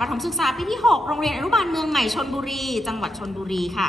ประถมศึกษาปีที่ 6 โรงเรียนอนุบาลเมืองใหม่ชนบุรี จังหวัดชนบุรีค่ะ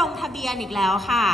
ลงทะเบียนอีกแล้วค่ะ